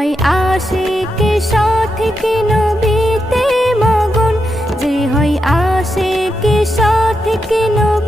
হয় আশিকে সঠিক নবীতে মগন? যে হয় আশিকে সঠিক নবী?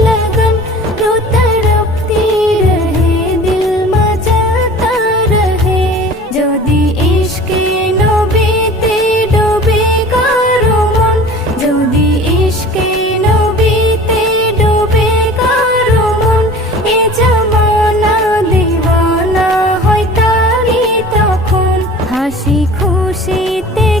খুশিতে